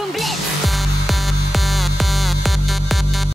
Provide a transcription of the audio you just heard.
Boom Blitz!